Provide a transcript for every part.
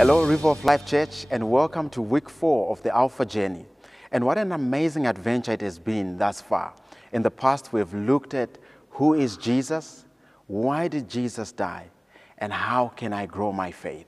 Hello, River of Life Church, and welcome to week four of the Alpha Journey. And what an amazing adventure it has been thus far. In the past, we've looked at who is Jesus, why did Jesus die, and how can I grow my faith.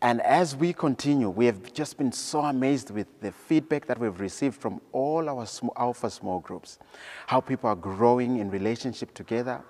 And as we continue, we have just been so amazed with the feedback that we've received from all our Alpha small groups, how people are growing in relationship together,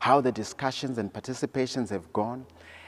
how the discussions and participations have gone,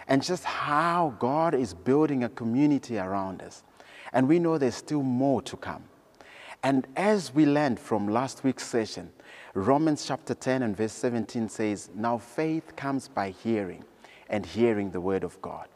and just how God is building a community around us. And we know there's still more to come. And as we learned from last week's session, Romans chapter 10 and verse 17 says, Now faith comes by hearing, and hearing the word of God.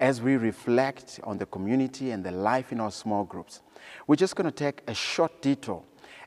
As we reflect on the community and the life in our small groups, we're just going to take a short detour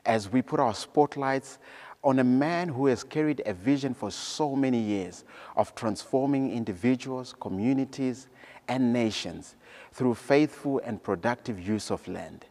as we put our spotlights on a man who has carried a vision for so many years of transforming individuals, communities, and nations through faithful and productive use of land.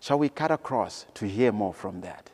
Shall we cut across to hear more from that?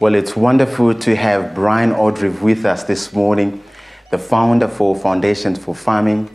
Well, it's wonderful to have Brian Oldreive with us this morning, the founder for Foundations for Farming.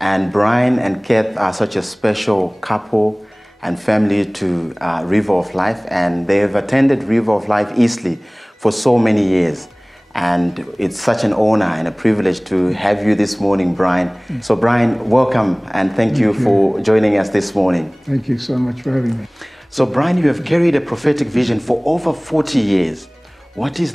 And Brian and Kath are such a special couple and family to uh, River of Life, and they have attended River of Life Eastlea for so many years. And it's such an honor and a privilege to have you this morning, Brian. So, Brian, welcome and thank, you, you. for joining us this morning. Thank you so much for having me. So, Brian, you have carried a prophetic vision for over 40 years. What is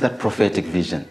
that prophetic vision?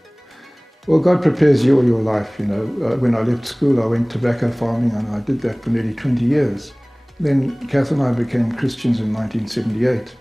Well, God prepares you all your life. You know, uh, when I left school, I went tobacco farming, and I did that for nearly 20 years. Then Kath and I became Christians in 1978,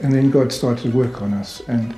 and then God started to work on us. And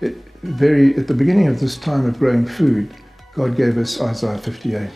it, very at the beginning of this time of growing food, God gave us Isaiah 58,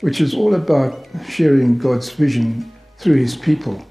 which is all about sharing God's vision through His people.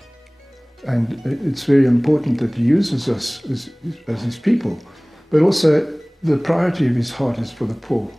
And it's very important that He uses us as, as His people, but also the priority of His heart is for the poor.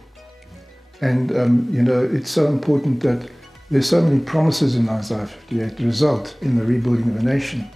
And um, you know, it's so important that there's so many promises in Isaiah 58 to result in the rebuilding of a nation.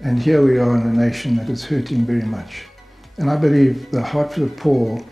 And here we are in a nation that is hurting very much. And I believe the heart for the poor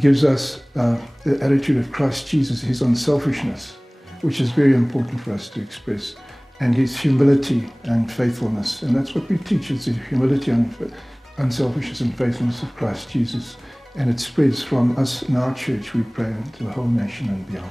gives us uh, the attitude of Christ Jesus, his unselfishness, which is very important for us to express, and his humility and faithfulness. And that's what we teach is the humility and unselfishness and faithfulness of Christ Jesus. And it spreads from us in our church, we pray, to the whole nation and beyond.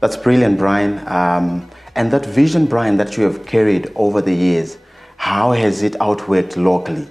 That's brilliant, Brian. Um, and that vision, Brian, that you have carried over the years, how has it outworked locally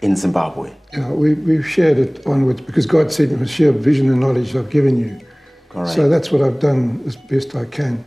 in Zimbabwe? Yeah, we, we've shared it onwards because God said to share vision and knowledge I've given you. Correct. So that's what I've done as best I can.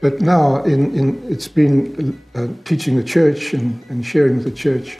But now in, in, it's been uh, teaching the church and, and sharing with the church.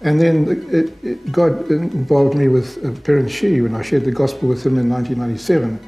And then it, it, God involved me with uh, Perrance Shiri when I shared the gospel with him in 1997.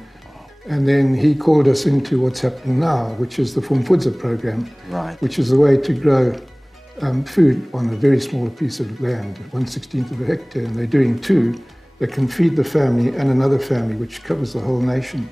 And then he called us into what's happening now, which is the Pfumvudza program, Right. which is the way to grow um, food on a very small piece of land, 1 16th of a hectare. And they're doing two that can feed the family and another family, which covers the whole nation.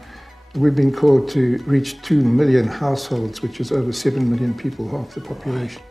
We've been called to reach 2 million households, which is over 7 million people, half the population.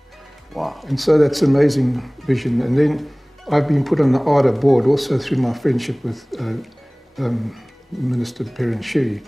Wow. And so that's an amazing vision. And then I've been put on the ARDA board also through my friendship with uh, um, Minister Perrance Shiri.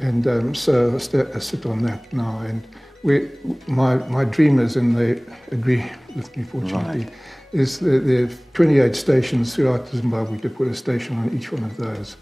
And um, so I, st- I sit on that now. And we, my, my dream is, and they agree with me fortunately, Right. is that there are 28 stations throughout Zimbabwe to put a station on each one of those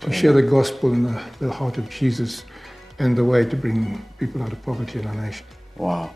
to share the gospel in the, the heart of Jesus and the way to bring people out of poverty in our nation. Wow.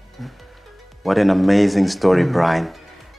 What an amazing story, Brian.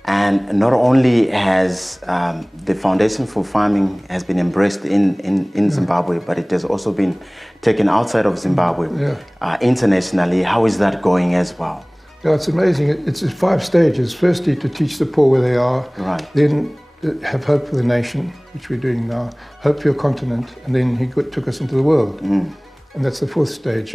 And not only has um, the Foundation for Farming has been embraced in, in, in Zimbabwe, but it has also been taken outside of Zimbabwe, Yeah. uh, internationally. How is that going as well? Yeah, it's amazing. It's five stages. Firstly, to teach the poor where they are. Right. Then uh, have hope for the nation, which we're doing now. Hope for your continent, and then he took us into the world, and that's the fourth stage.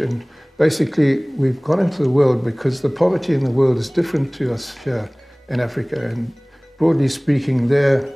And basically, we've gone into the world because the poverty in the world is different to us here in Africa. And broadly speaking, there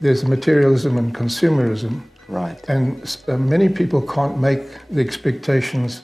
there's materialism and consumerism. Right. And uh, many people can't make the expectations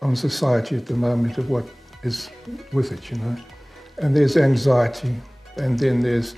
on society at the moment of what is with it, you know. And there's anxiety, and then there's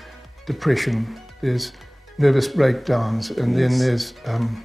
depression, there's nervous breakdowns, and then there's um,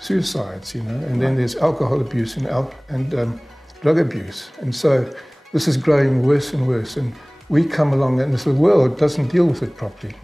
suicides, you know, and then there's alcohol abuse and, al- and um, drug abuse. And so this is growing worse and worse. And we come along and the world doesn't deal with it properly.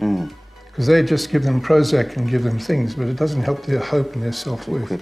Because they just give them Prozac and give them things, but it doesn't help their hope and their self-worth.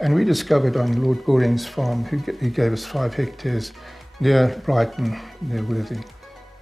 And we discovered on Lord Goring's farm, who he gave us five hectares near Brighton, near Worthing.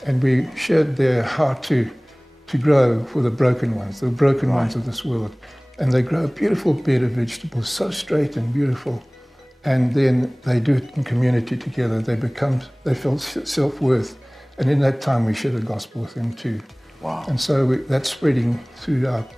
And we shared there how to, to grow for the broken ones, the broken ones of this world. And they grow a beautiful bed of vegetables, so straight and beautiful. And then they do it in community together. They become, they feel self worth. And in that time, we share the gospel with them too. Wow. And so we, that's spreading throughout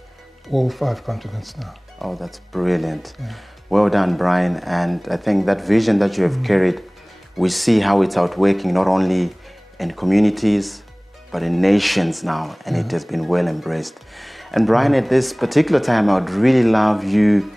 all five continents now. Oh, that's brilliant. Well done, Brian. And I think that vision that you have mm. carried, we see how it's outworking not only in communities, but in nations now, and it mm. has been well embraced. And Brian, mm. at this particular time, I would really love you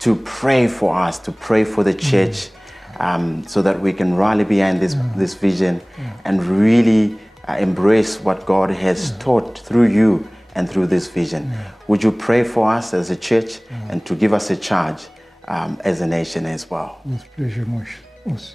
to pray for us, to pray for the church, um, so that we can rally behind this, this vision and really uh, embrace what God has taught through you and through this vision. Would you pray for us as a church and to give us a charge um, as a nation as well? With pleasure, Mosh. Mosh.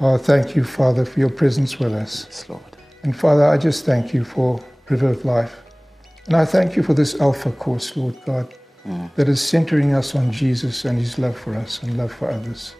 Oh, thank you, Father, for your presence with us. Yes, Lord. And Father, I just thank you for River of Life. And I thank you for this Alpha course, Lord God, that is centering us on Jesus and his love for us and love for others.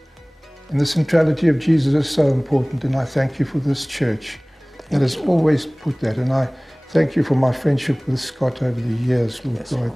And the centrality of Jesus is so important, and I thank you for this church that has always put that. And I thank you for my friendship with Scott over the years, Lord Yes, God, Lord.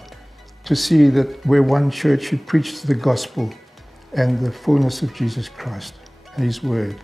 to see that we're one church who preaches the gospel and the fullness of Jesus Christ and his word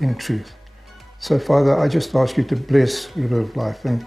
in truth. So, Father, I just ask you to bless River of Life. And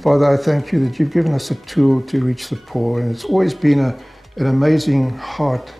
Father, I thank you that you've given us a tool to reach the poor. And it's always been a, an amazing heart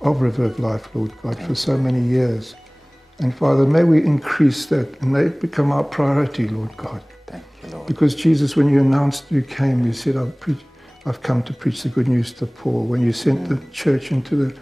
of River of Life, Lord God, for so many years. And Father, may we increase that and may it become our priority, Lord God. Thank you, Lord. Because Jesus, when you announced you came, you said, I've, preach, I've come to preach the good news to the poor. When you sent the church into the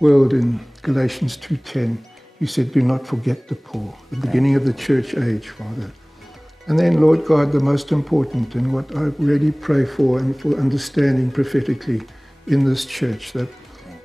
world in Galatians 2.10, you said, do not forget the poor, the beginning of the church age, Father. And then, Lord God, the most important and what I really pray for and for understanding prophetically in this church, that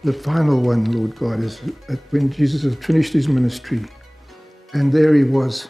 the final one, Lord God, is that when Jesus had finished his ministry, and there he was,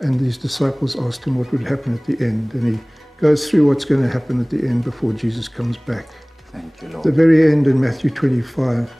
and his disciples asked him what would happen at the end, and he goes through what's going to happen at the end before Jesus comes back. Thank you, Lord. The very end in Matthew 25,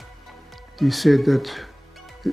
he said that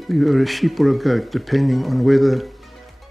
you are a sheep or a goat, depending on whether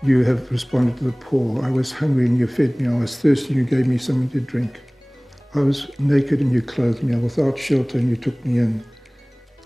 you have responded to the poor. I was hungry and you fed me. I was thirsty and you gave me something to drink. I was naked and you clothed me. I was without shelter and you took me in.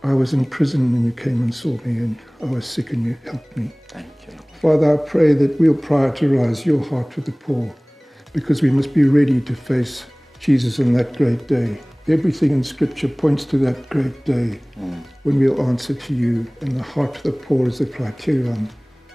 I was in prison and you came and saw me. And I was sick and you helped me. Thank you, Father, I pray that we'll prioritize your heart for the poor because we must be ready to face Jesus on that great day. Everything in Scripture points to that great day mm. when we'll answer to you, and the heart for the poor is the criterion,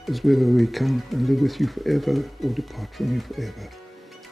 as whether we come and live with you forever or depart from you forever.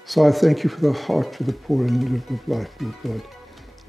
So I thank you for the heart for the poor in the river of life, Lord God.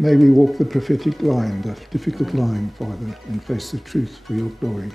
May we walk the prophetic line, the difficult line, Father, and face the truth for your glory.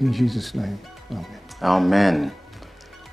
In Jesus' name, Amen. Amen.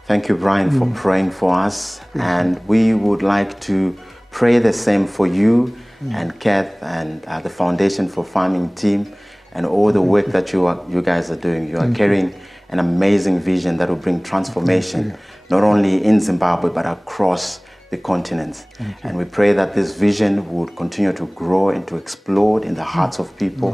Thank you, Brian, for praying for us. And we would like to pray the same for you and Kath and uh, the Foundation for Farming team and all the work that you, are, you guys are doing. You are carrying an amazing vision that will bring transformation, not only in Zimbabwe, but across the continent. And we pray that this vision would continue to grow and to explode in the mm. hearts of people.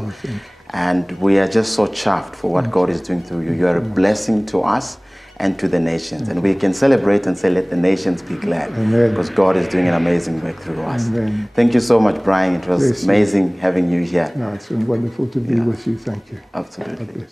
Mm, and we are just so chuffed for what mm. God is doing through you. You are a blessing to us and to the nations. And we can celebrate and say, let the nations be glad. Amen. Because God is doing an amazing work through us. Amen. Thank you so much, Brian. It was Bless you. amazing having you here. No, it's been wonderful to be with you. Thank you. Absolutely.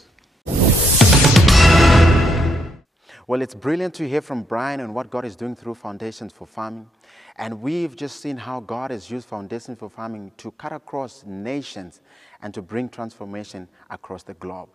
Well, it's brilliant to hear from Brian and what God is doing through Foundations for Farming. And we've just seen how God has used Foundations for Farming to cut across nations and to bring transformation across the globe.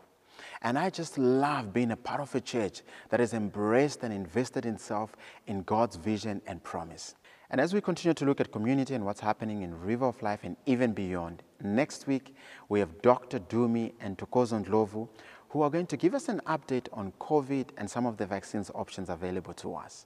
And I just love being a part of a church that has embraced and invested itself in God's vision and promise. And as we continue to look at community and what's happening in River of Life and even beyond, next week we have Dr. Dumi and Tokozo Ndlovu who are going to give us an update on COVID and some of the vaccines options available to us.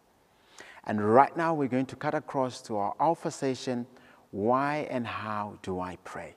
And right now, we're going to cut across to our Alpha session Why and How Do I Pray?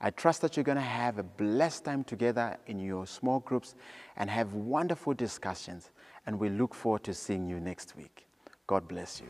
I trust that you're going to have a blessed time together in your small groups and have wonderful discussions. And we look forward to seeing you next week. God bless you.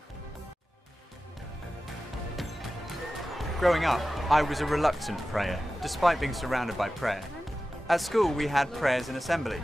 Growing up, I was a reluctant prayer, despite being surrounded by prayer. At school, we had prayers in assembly,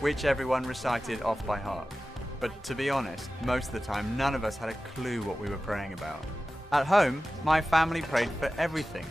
which everyone recited off by heart. But to be honest, most of the time, none of us had a clue what we were praying about. At home, my family prayed for everything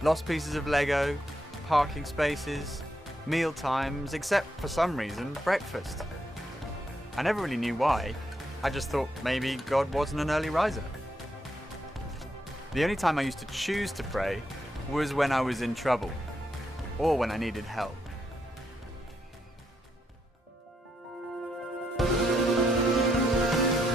lost pieces of Lego, parking spaces, meal times, except for some reason, breakfast. I never really knew why. I just thought maybe God wasn't an early riser. The only time I used to choose to pray was when I was in trouble or when I needed help.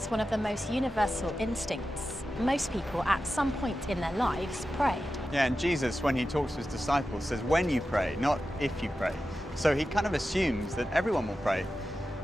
Is one of the most universal instincts. Most people at some point in their lives pray. Yeah, and Jesus, when he talks to his disciples, says when you pray, not if you pray. So he kind of assumes that everyone will pray.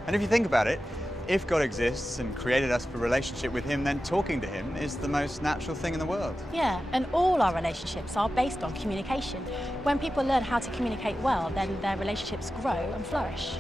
And if you think about it, if God exists and created us for relationship with him, then talking to him is the most natural thing in the world. Yeah, and all our relationships are based on communication. When people learn how to communicate well, then their relationships grow and flourish.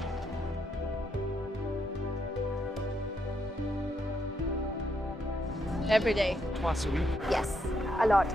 Every day. Twice a week. Yes, a lot.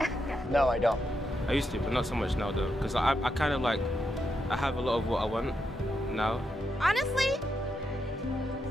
No, I don't. I used to, but not so much now though, because I, I kind of like, I have a lot of what I want now. Honestly,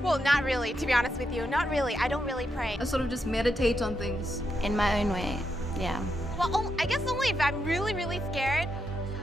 well, not really, to be honest with you. Not really. I don't really pray. I sort of just meditate on things. In my own way, yeah. Well, oh, I guess only if I'm really, really scared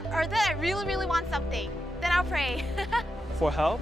or that I really, really want something, then I'll pray. for help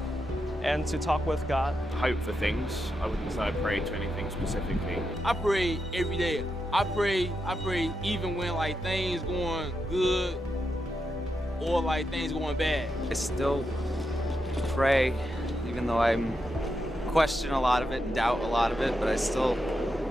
and to talk with God. Hope for things. I wouldn't say I pray to anything specifically. I pray every day. I pray, I pray even when like things going good or like things going bad. I still pray, even though I'm question a lot of it and doubt a lot of it, but I still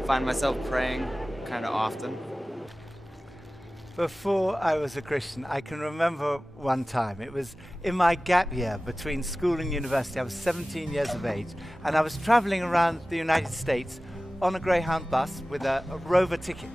find myself praying kind of often. Before I was a Christian, I can remember one time. It was in my gap year between school and university. I was 17 years of age, and I was traveling around the United States on a Greyhound bus with a, a Rover ticket.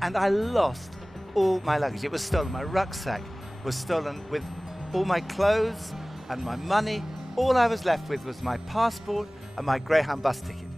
And I lost all my luggage. It was stolen. My rucksack was stolen with all my clothes and my money. All I was left with was my passport and my Greyhound bus ticket.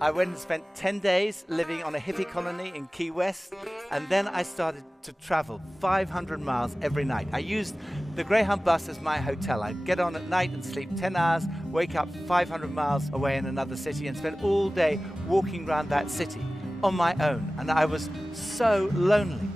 I went and spent 10 days living on a hippie colony in Key West, and then I started to travel 500 miles every night. I used the Greyhound bus as my hotel. I'd get on at night and sleep 10 hours, wake up 500 miles away in another city, and spend all day walking around that city on my own. And I was so lonely.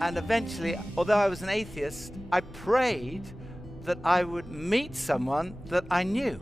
And eventually, although I was an atheist, I prayed that I would meet someone that I knew.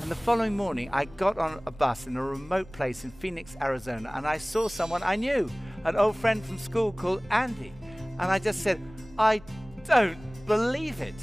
And the following morning, I got on a bus in a remote place in Phoenix, Arizona, and I saw someone I knew, an old friend from school called Andy. And I just said, I don't believe it.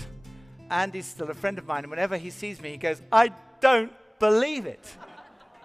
Andy's still a friend of mine, and whenever he sees me, he goes, I don't believe it.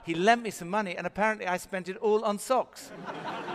He lent me some money, and apparently I spent it all on socks.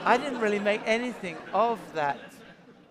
I didn't really make anything of that.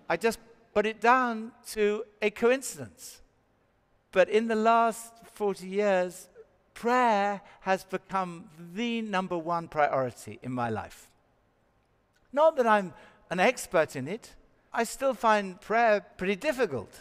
I just put it down to a coincidence. But in the last 40 years, prayer has become the number one priority in my life. Not that I'm an expert in it, I still find prayer pretty difficult.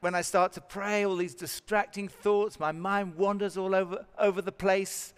When I start to pray, all these distracting thoughts, my mind wanders all over, over the place.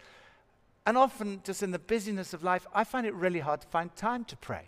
And often, just in the busyness of life, I find it really hard to find time to pray.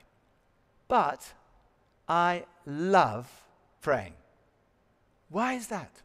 But I love praying. Why is that?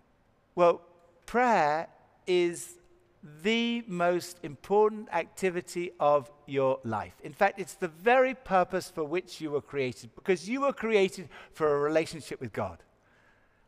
Well, prayer is the most important activity of your life. In fact, it's the very purpose for which you were created, because you were created for a relationship with God.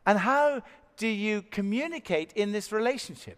And how do you communicate in this relationship?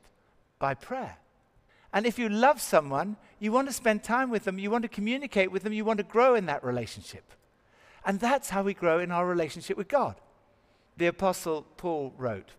By prayer. And if you love someone, you want to spend time with them, you want to communicate with them, you want to grow in that relationship. And that's how we grow in our relationship with God. the Apostle Paul wrote,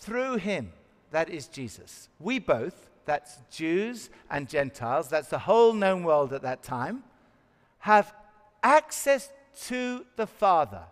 Through him, that is Jesus, we both, that's Jews and Gentiles, that's the whole known world at that time, have access to the Father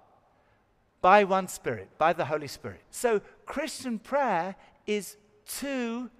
by one Spirit, by the Holy Spirit. So Christian prayer is to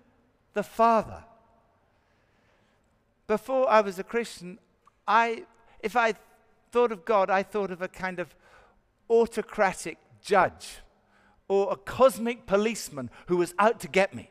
the Father. Before I was a Christian, I, if I thought of God, I thought of a kind of autocratic judge or a cosmic policeman who was out to get me.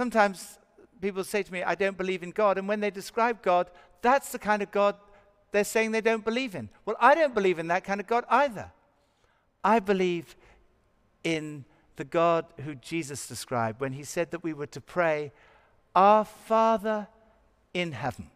Sometimes people say to me, I don't believe in God. And when they describe God, that's the kind of God they're saying they don't believe in. Well, I don't believe in that kind of God either. I believe in the God who Jesus described when he said that we were to pray, Our Father in heaven.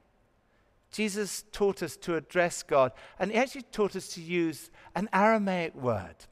Jesus taught us to address God, and he actually taught us to use an Aramaic word,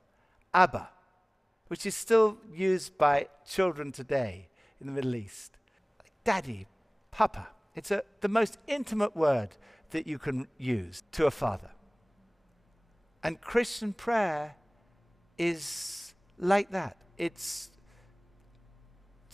Abba, which is still used by children today in the Middle East. Daddy, Papa. It's a, the most intimate word that you can use to a father. And Christian prayer is like that it's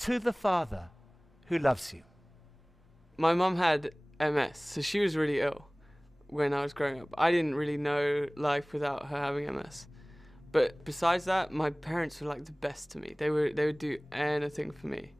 to the Father who loves you. My mum had MS, so she was really ill when I was growing up. I didn't really know life without her having MS. But besides that, my parents were like the best to me. They were they would do anything for me.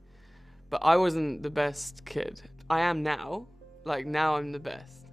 But I wasn't the best kid. I am now. Like now I'm the best.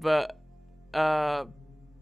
But uh,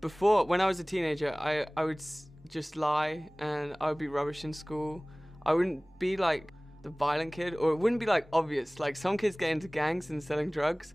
before when I was a teenager, I I would just lie and I would be rubbish in school. I wouldn't be like the violent kid or it wouldn't be like obvious. Like some kids get into gangs and selling drugs.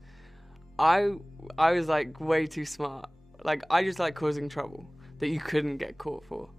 I I was like way too smart. Like I just like causing trouble that you couldn't get caught for.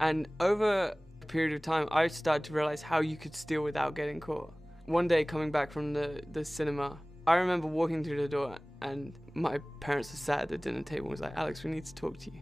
And over a period of time, I started to realize how you could steal without getting caught. One day coming back from the, the cinema, I remember walking through the door and my parents were sat at the dinner table and was like, Alex, we need to talk to you.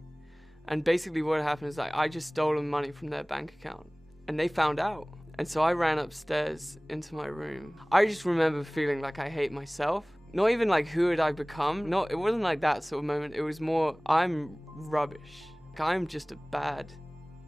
And basically what happened is like I just stolen money from their bank account and they found out. And so I ran upstairs into my room. I just remember feeling like I hate myself. Not even like who had I become. No, it wasn't like that sort of moment. It was more I'm rubbish. Like, I'm just a bad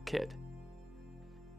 kid.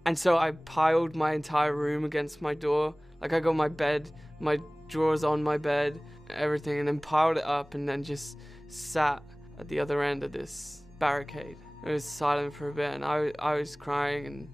And so I piled my entire room against my door. Like I got my bed, my drawers on my bed, everything, and then piled it up and then just sat at the other end of this barricade. It was silent for a bit and I, I was crying and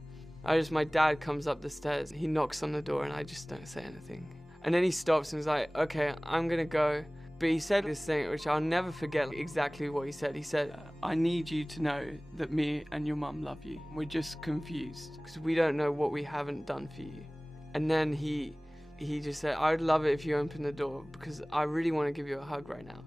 I just, my dad comes up the stairs. He knocks on the door and I just don't say anything. And then he stops and is like, okay, I'm gonna go. But he said this thing, which I'll never forget exactly what he said. He said, I need you to know that me and your mum love you. We're just confused because we don't know what we haven't done for you. And then he, he just said, I'd love it if you opened the door because I really want to give you a hug right now.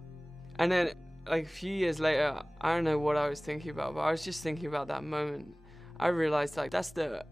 And then, like a few years later, I don't know what I was thinking about, but I was just thinking about that moment. I realized like that's the,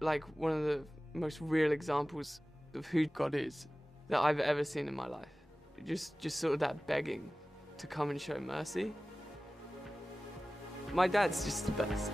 like one of the most real examples of who God is that I've ever seen in my life. Just, just sort of that begging to come and show mercy. My dad's just the best.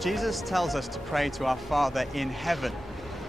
Jesus tells us to pray to our Father in heaven.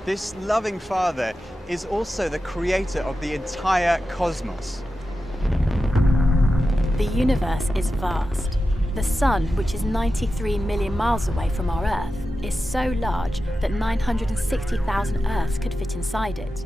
This loving Father is also the creator of the entire cosmos. The universe is vast. The Sun, which is 93 million miles away from our Earth, is so large that 960,000 Earths could fit inside it.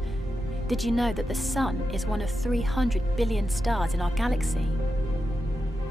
Did you know that the Sun is one of 300 billion stars in our galaxy?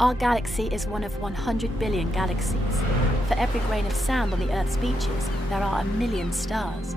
Our galaxy is one of 100 billion galaxies. For every grain of sand on the Earth's beaches, there are a million stars.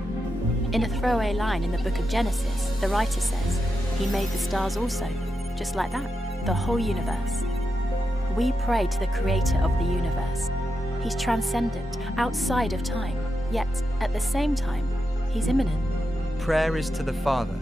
In a throwaway line in the book of Genesis, the writer says, He made the stars also, just like that, the whole universe. We pray to the creator of the universe. He's transcendent, outside of time, yet at the same time, he's immanent. Prayer is to the Father,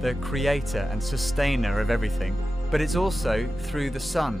the creator and sustainer of everything, but it's also through the Son.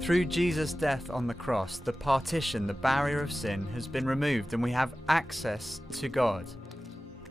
Through Jesus' death on the cross, the partition, the barrier of sin, has been removed and we have access to God.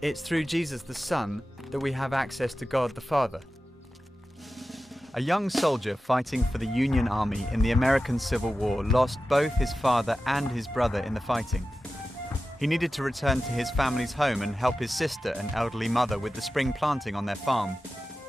It's through Jesus the Son that we have access to God the Father. A young soldier fighting for the Union Army in the American Civil War lost both his father and his brother in the fighting. He needed to return to his family's home and help his sister and elderly mother with the spring planting on their farm.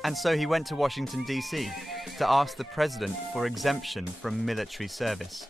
And so he went to Washington, D.C. to ask the president for exemption from military service.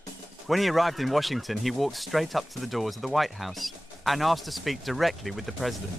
When he arrived in Washington, he walked straight up to the doors of the White House and asked to speak directly with the president.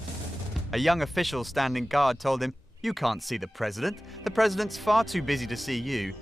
A young official standing guard told him, You can't see the president. The president's far too busy to see you.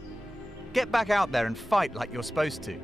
Get back out there and fight like you're supposed to.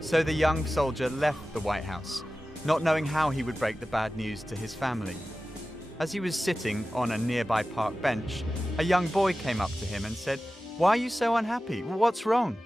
So the young soldier left the White House, not knowing how he would break the bad news to his family. As he was sitting on a nearby park bench, a young boy came up to him and said, Why are you so unhappy? What's wrong?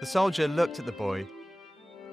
The soldier looked at the boy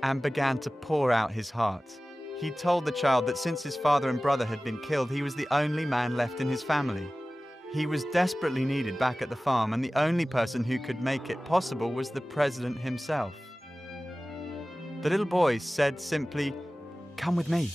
and began to pour out his heart. He told the child that since his father and brother had been killed, he was the only man left in his family. He was desperately needed back at the farm, and the only person who could make it possible was the president himself. The little boy said simply, Come with me.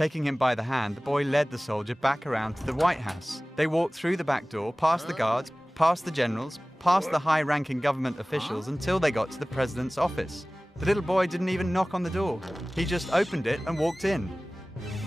Taking him by the hand, the boy led the soldier back around to the White House. They walked through the back door, past the guards, past the generals, past the high ranking government officials until they got to the president's office. The little boy didn't even knock on the door, he just opened it and walked in.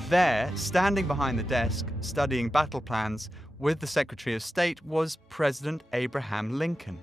There, standing behind the desk, studying battle plans with the Secretary of State, was President Abraham Lincoln.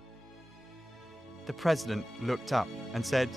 The president looked up and said,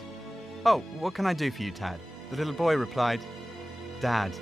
Oh, what can I do for you, Tad? The little boy replied, Dad,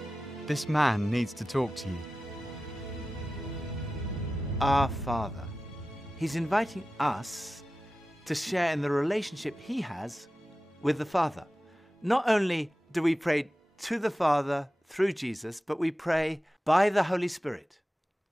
this man needs to talk to you. Our Father. He's inviting us to share in the relationship he has with the Father. Not only do we pray to the Father through Jesus, but we pray by the Holy Spirit.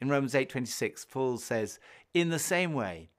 In Romans 8:26, Paul says, "In the same way,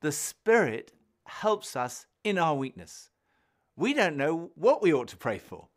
the Spirit helps us in our weakness. We don't know what we ought to pray for,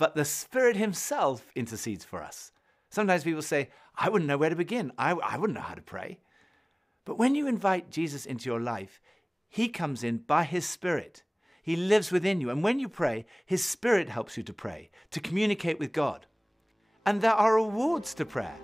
but the Spirit Himself intercedes for us. Sometimes people say, I wouldn't know where to begin. I, I wouldn't know how to pray. But when you invite Jesus into your life, He comes in by His Spirit. He lives within you. And when you pray, His Spirit helps you to pray, to communicate with God. And there are rewards to prayer.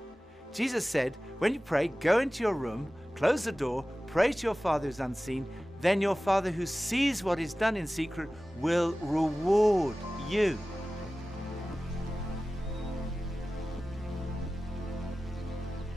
Jesus said, when you pray, go into your room, close the door, pray to your Father who's unseen, then your Father who sees what is done in secret will reward you.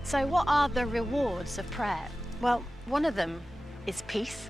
So, what are the rewards of prayer? Well, one of them is peace.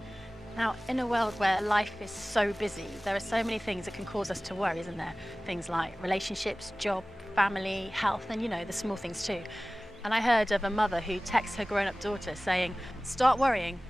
Now, in a world where life is so busy, there are so many things that can cause us to worry, isn't there? Things like relationships, job, family, health, and you know, the small things too. And I heard of a mother who texts her grown up daughter saying, Start worrying,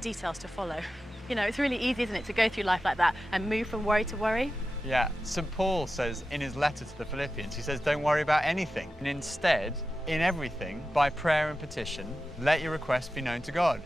details to follow. You know, it's really easy, isn't it, to go through life like that and move from worry to worry? Yeah, St. Paul says in his letter to the Philippians, he says, Don't worry about anything. And instead, in everything, by prayer and petition, let your requests be known to God.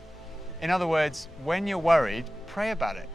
In other words, when you're worried, pray about it.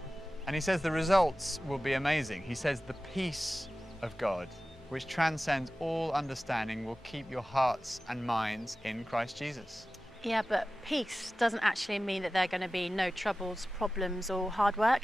And he says the results will be amazing. He says the peace of God, which transcends all understanding, will keep your hearts and minds in Christ Jesus. Yeah, but peace doesn't actually mean that there are going to be no troubles, problems, or hard work.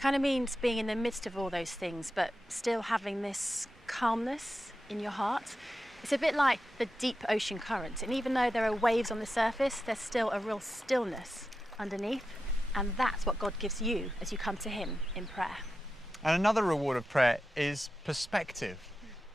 Kind of means being in the midst of all those things, but still having this calmness in your heart. It's a bit like the deep ocean current, and even though there are waves on the surface, there's still a real stillness underneath, and that's what God gives you as you come to Him in prayer. And another reward of prayer is perspective.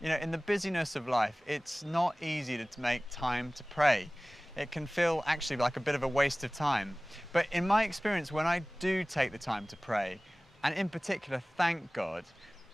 You know, in the busyness of life, it's not easy to make time to pray. It can feel actually like a bit of a waste of time. But in my experience, when I do take the time to pray, and in particular thank God,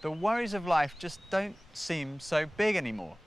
the worries of life just don't seem so big anymore.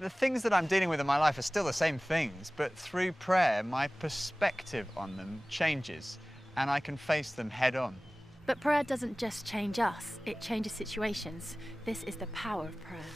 The things that I'm dealing with in my life are still the same things, but through prayer, my perspective on them changes and I can face them head on. But prayer doesn't just change us, it changes situations. This is the power of prayer.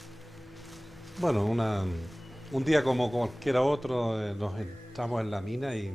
Bueno, una, un día como cualquiera otro, eh, nos entramos en la mina y,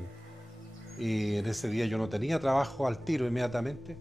y, en ese día yo no tenía trabajo al tiro inmediatamente.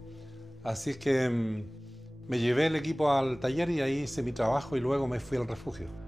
Así es que mm, me llevé el equipo al taller y ahí hice mi trabajo y luego me fui al refugio.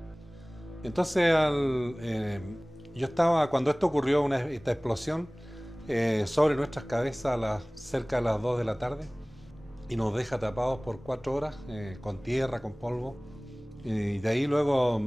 Entonces, eh, yo estaba, cuando esto ocurrió, una, esta explosión, eh, sobre nuestras cabezas a las, cerca de las 2 de la tarde y nos deja tapados por cuatro horas eh, con tierra, con polvo. Y de ahí luego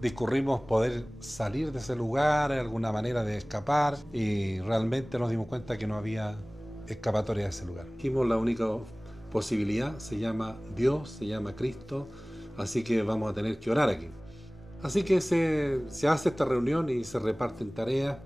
discurrimos poder salir de ese lugar, alguna manera de escapar y realmente nos dimos cuenta que no había escapatoria de ese lugar. Dijimos la única posibilidad se llama Dios, se llama Cristo, Así que vamos a tener que orar aquí. Así que se, hace esta reunión y se reparten tareas.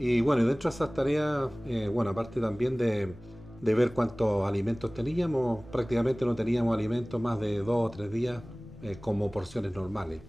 Y bueno, dentro de esas tareas, eh, bueno, aparte también de, ver cuántos alimentos teníamos, prácticamente no teníamos alimentos más de dos o tres días eh, como porciones normales.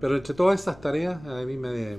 Pero entre todas esas tareas, a mí me,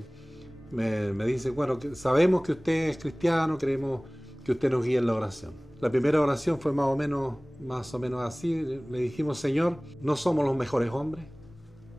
me, me dice, bueno, sabemos que usted es cristiano, queremos que usted nos guíe en la oración. La primera oración fue más o menos, más o menos así. Le dijimos, Señor, no somos los mejores hombres.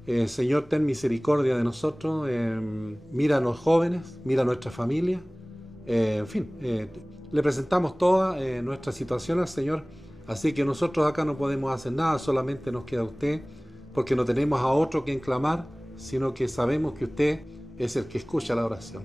Eh, Señor, ten misericordia de nosotros. Eh, mira a los jóvenes, mira a nuestra familia. Eh, en fin, le presentamos toda nuestra situación al Señor. Así que nosotros acá no podemos hacer nada, solamente nos queda usted, porque no tenemos a otro que enclamar, sino que sabemos que usted es el que escucha la oración.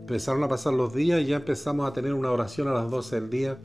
Empezaron a pasar los días y ya empezamos a tener una oración a las 12 del día.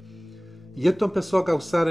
Y esto empezó a causar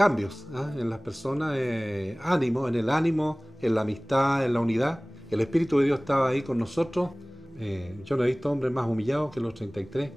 cambios ¿ah? en las personas, eh, ánimo, en el ánimo, en la amistad, en la unidad. El Espíritu de Dios estaba ahí con nosotros. Eh, yo no he visto hombres más humillados que los 33.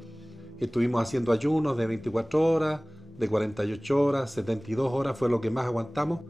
Estuvimos haciendo ayunos de 24 horas, de 48 horas, 72 horas fue lo que más aguantamos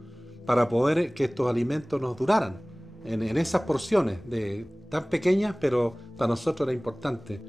para poder que estos alimentos nos duraran en, en esas porciones de, tan pequeñas, pero para nosotros era importante.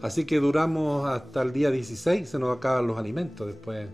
Así que duramos hasta el día 16, se nos acaban los alimentos después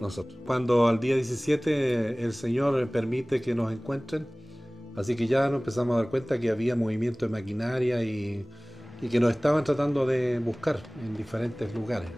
nosotros. Cuando al día 17 el Señor permite que nos encuentren, así que ya nos empezamos a dar cuenta que había movimiento de maquinaria y, y que nos estaban tratando de buscar en diferentes lugares.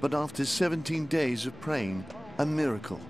But after 17 days of praying, a miracle.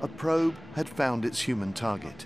A probe had found its human target.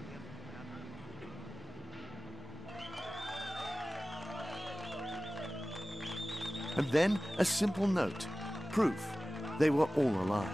And then a simple note, proof they were all alive.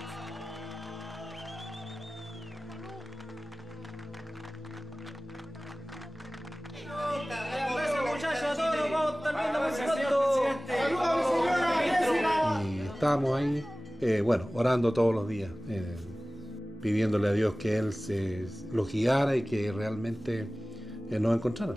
Y estábamos ahí, eh, bueno, orando todos los días, eh, pidiéndole a Dios que Él se, los guiara y que realmente eh, nos encontrara.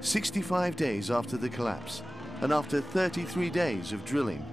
65 days after the collapse, and after 33 days of drilling,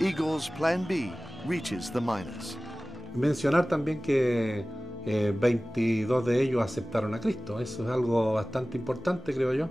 Igor's Plan B reaches the miners. Mencionar también que eh, 22 de ellos aceptaron a Cristo. Eso es algo bastante importante, creo yo.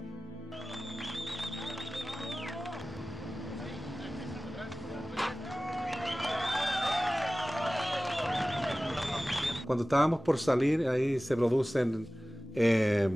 Cuando estábamos por salir, ahí se producen... Eh,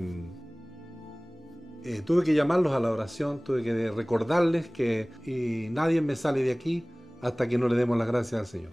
eh, tuve que llamarlos a la oración, tuve que recordarles que nadie me sale de aquí hasta que no le demos las gracias al Señor.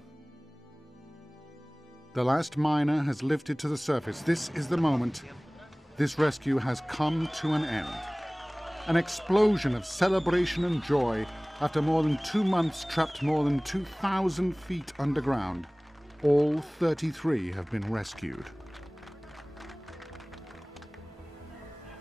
The last miner has lifted to the surface. This is the moment. This rescue has come to an end. An explosion of celebration and joy after more than two months trapped more than 2,000 feet underground. All 33 have been rescued.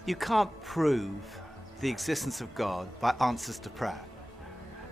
You can't prove the existence of God by answers to prayer.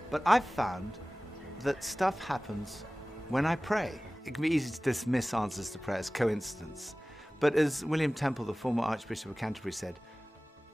But I've found that stuff happens when I pray. It can be easy to dismiss answers to prayer as coincidence. But as William Temple, the former Archbishop of Canterbury, said,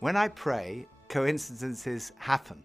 when I pray, coincidences happen.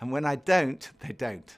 And when I don't, they don't.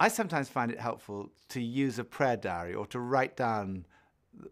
I sometimes find it helpful to use a prayer diary or to write down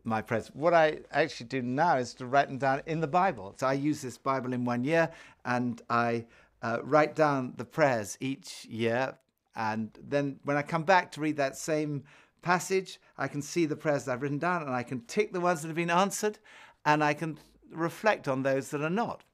my prayers. What I actually do now is to write them down in the Bible. So I use this Bible in one year and I uh, write down the prayers each year. And then when I come back to read that same passage, I can see the prayers that I've written down and I can tick the ones that have been answered and I can reflect on those that are not.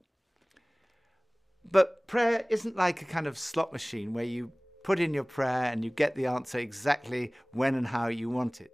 But prayer isn't like a kind of slot machine where you put in your prayer and you get the answer exactly when and how you want it.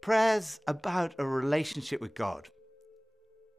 Prayer's about a relationship with God.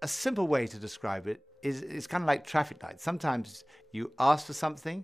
A simple way to describe it is it's kind of like traffic lights. Sometimes you ask for something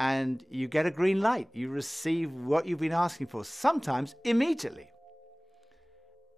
and you get a green light. You receive what you've been asking for, sometimes immediately.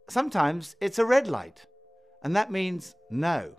Sometimes it's a red light, and that means no.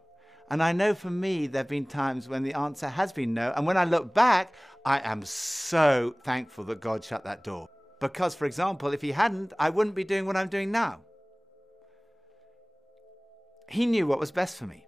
And I know for me, there have been times when the answer has been no. And when I look back, I am so thankful that God shut that door. Because, for example, if He hadn't, I wouldn't be doing what I'm doing now. He knew what was best for me.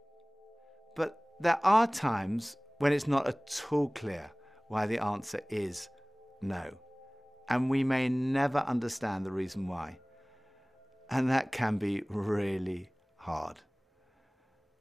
But there are times when it's not at all clear why the answer is no. And we may never understand the reason why. And that can be really hard.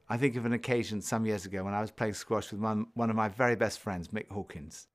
I think of an occasion some years ago when I was playing squash with one, one of my very best friends, Mick Hawkins.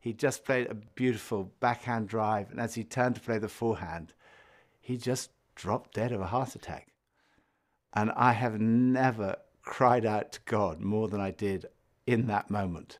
He just played a beautiful backhand drive, and as he turned to play the forehand, he just dropped dead of a heart attack. And I have never cried out to God more than I did in that moment.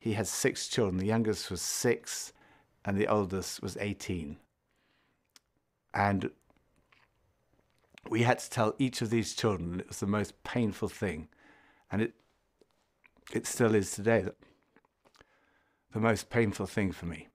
He has six children. The youngest was six, and the oldest was 18. And we had to tell each of these children it was the most painful thing. And it, it still is today the most painful thing for me.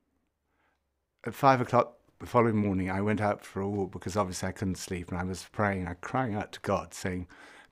At five o'clock the following morning, I went out for a walk because obviously I couldn't sleep and I was praying, I crying out to God, saying,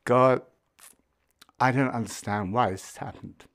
God, I don't understand why this happened.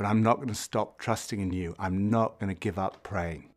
But I'm not going to stop trusting in you. I'm not going to give up praying.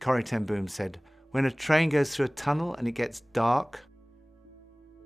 Corrie ten Boom said, When a train goes through a tunnel and it gets dark,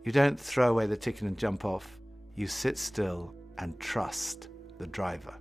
you don't throw away the ticket and jump off. You sit still and trust the driver.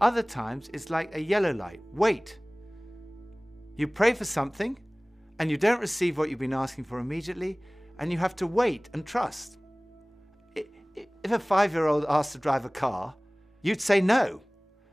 Other times, it's like a yellow light wait. You pray for something and you don't receive what you've been asking for immediately, and you have to wait and trust. If a five year old asked to drive a car, you'd say no.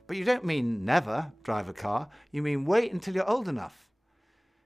But you don't mean never drive a car, you mean wait until you're old enough.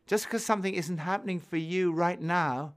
Just because something isn't happening for you right now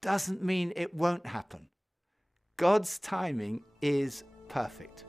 doesn't mean it won't happen. God's timing is perfect.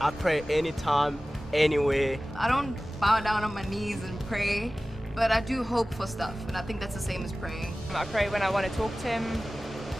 I pray anytime, anywhere. I don't bow down on my knees and pray, but I do hope for stuff, and I think that's the same as praying. I pray when I want to talk to Him,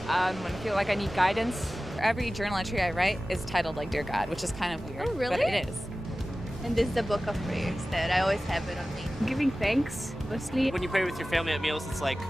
um, when I feel like I need guidance. Every journal entry I write is titled like Dear God, which is kind of weird. Oh, really? But it is. And this is the book of prayers that I always have it on me. Giving thanks, mostly. When you pray with your family at meals, it's like,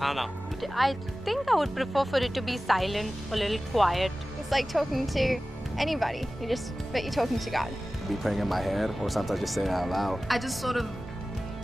I don't know. I think I would prefer for it to be silent, a little quiet. It's like talking to anybody. You just, but you're talking to God. Be praying in my head, or sometimes just saying it out loud. I just sort of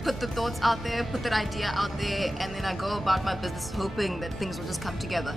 put the thoughts out there, put that idea out there, and then I go about my business hoping that things will just come together.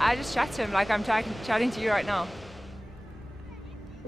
I just chat to him like I'm ch- chatting to you right now.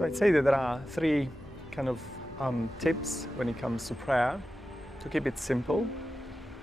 I'd say that there are three kind of um, tips when it comes to prayer to keep it simple,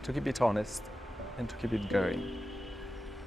to keep it honest, and to keep it going.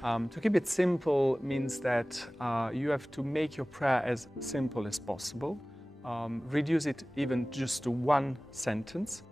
Um, to keep it simple means that uh, you have to make your prayer as simple as possible. Um, reduce it even just to one sentence.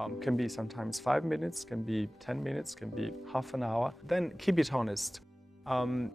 Um, can be sometimes five minutes, can be 10 minutes, can be half an hour. Then keep it honest. Um,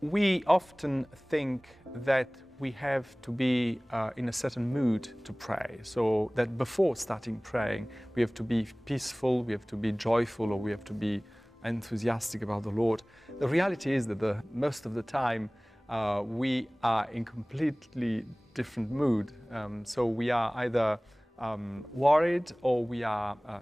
we often think that we have to be uh, in a certain mood to pray. So that before starting praying, we have to be peaceful, we have to be joyful, or we have to be enthusiastic about the Lord. The reality is that the, most of the time uh, we are in completely different mood. Um, so we are either um, worried, or we are uh,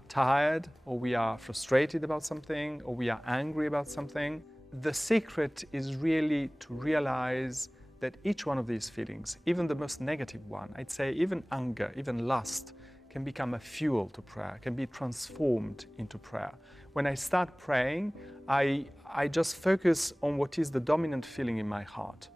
tired, or we are frustrated about something, or we are angry about something. The secret is really to realize that each one of these feelings, even the most negative one, I'd say even anger, even lust, can become a fuel to prayer, can be transformed into prayer. When I start praying, I, I just focus on what is the dominant feeling in my heart.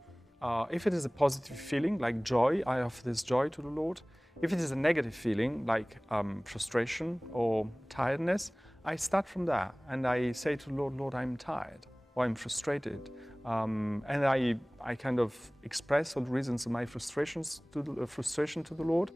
Uh, if it is a positive feeling, like joy, I offer this joy to the Lord. If it is a negative feeling, like um, frustration or tiredness, I start from there and I say to the Lord, Lord, I'm tired or I'm frustrated. Um, and I, I kind of express all the reasons of my frustrations to the, uh, frustration to the Lord,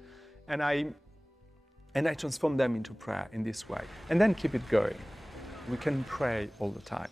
and I, and I transform them into prayer in this way. And then keep it going. We can pray all the time.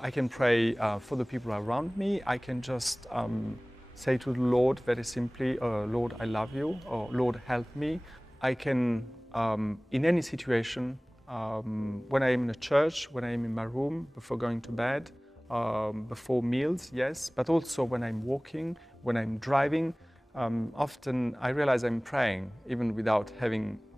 I can pray uh, for the people around me. I can just um, say to the Lord very simply, uh, Lord, I love you, or Lord, help me. I can, um, in any situation, um, when I am in a church, when I am in my room, before going to bed, um, before meals, yes, but also when I'm walking, when I'm driving. Um, often I realize I'm praying even without having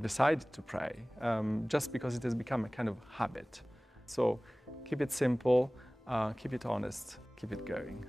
decided to pray, um, just because it has become a kind of habit. So keep it simple, uh, keep it honest, keep it going.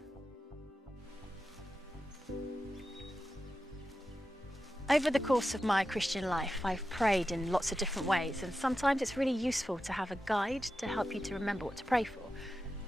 Over the course of my Christian life, I've prayed in lots of different ways, and sometimes it's really useful to have a guide to help you to remember what to pray for.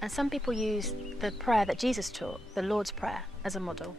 And some people use the prayer that Jesus taught, the Lord's Prayer, as a model.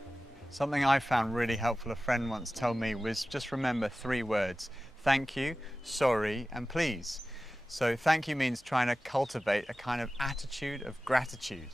Something I found really helpful a friend once told me was just remember three words thank you, sorry, and please. So, thank you means trying to cultivate a kind of attitude of gratitude,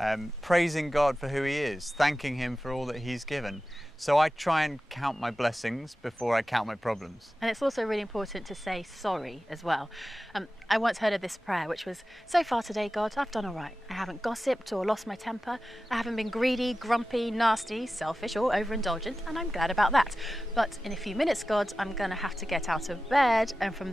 um, praising God for who He is, thanking Him for all that He's given. So, I try and count my blessings before I count my problems. And it's also really important to say sorry as well. Um, I once heard of this prayer, which was So far today, God, I've done all right. I haven't gossiped or lost my temper. I haven't been greedy, grumpy, nasty, selfish, or overindulgent, and I'm glad about that. But in a few minutes, God, I'm going to have to get out of bed, and from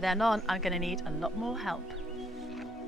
then on, I'm going to need a lot more help.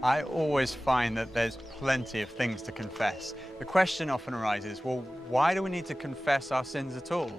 I always find that there's plenty of things to confess. The question often arises well, why do we need to confess our sins at all?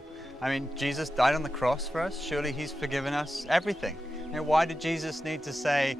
I mean, Jesus died on the cross for us. Surely He's forgiven us everything. You know, why did Jesus need to say,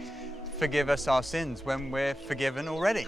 forgive us our sins when we're forgiven already?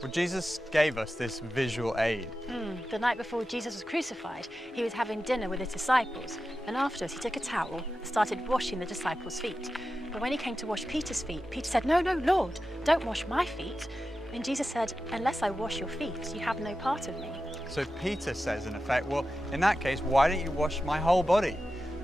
Well, Jesus gave us this visual aid. Mm, the night before Jesus was crucified, he was having dinner with his disciples, and afterwards he took a towel and started washing the disciples' feet. But when he came to wash Peter's feet, Peter said, No, no, Lord, don't wash my feet. And Jesus said, Unless I wash your feet, you have no part of me. So Peter says, in effect, Well, in that case, why don't you wash my whole body?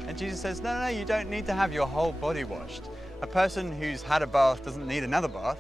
And Jesus says, No, no, no, you don't need to have your whole body washed. A person who's had a bath doesn't need another bath.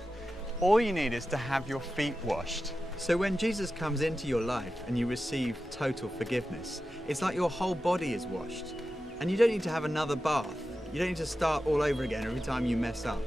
All you need is to have your feet washed. So when Jesus comes into your life and you receive total forgiveness, it's like your whole body is washed. And you don't need to have another bath. You don't need to start all over again every time you mess up.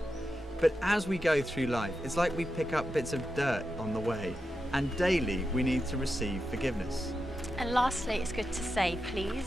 But as we go through life, it's like we pick up bits of dirt on the way, and daily we need to receive forgiveness. And lastly, it's good to say, please.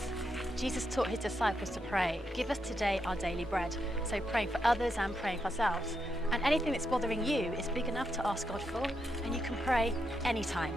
Jesus taught his disciples to pray, Give us today our daily bread. So praying for others and praying for ourselves. And anything that's bothering you is big enough to ask God for, and you can pray anytime,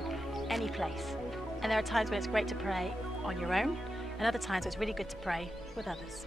any place. And there are times when it's great to pray on your own, and other times it's really good to pray with others.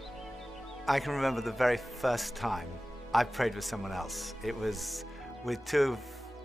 I can remember the very first time I prayed with someone else. It was with two of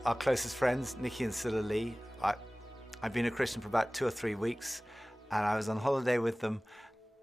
our closest friends, Nicky and Sila Lee. I, I'd been a Christian for about two or three weeks, and I was on holiday with them,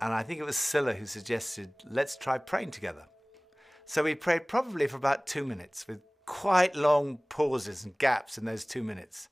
and I think it was Sila who suggested, let's try praying together. So we prayed probably for about two minutes with quite long pauses and gaps in those two minutes.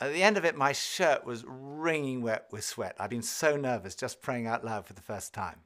At the end of it, my shirt was wringing wet with sweat. I'd been so nervous just praying out loud for the first time.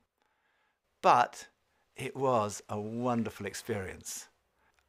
But it was a wonderful experience.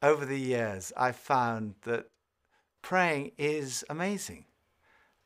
Over the years, I've found that praying is amazing.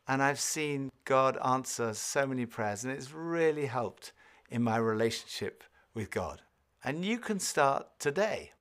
And I've seen God answer so many prayers, and it's really helped in my relationship with God. And you can start today.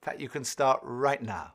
In fact, you can start right now.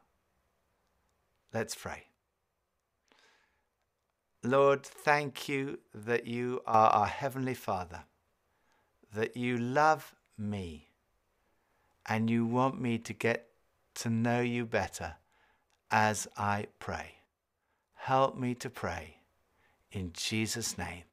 Let's pray. Lord, thank you that you are our Heavenly Father that you love me and you want me to get to know you better as I pray. Help me to pray. In Jesus' name,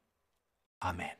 Amen.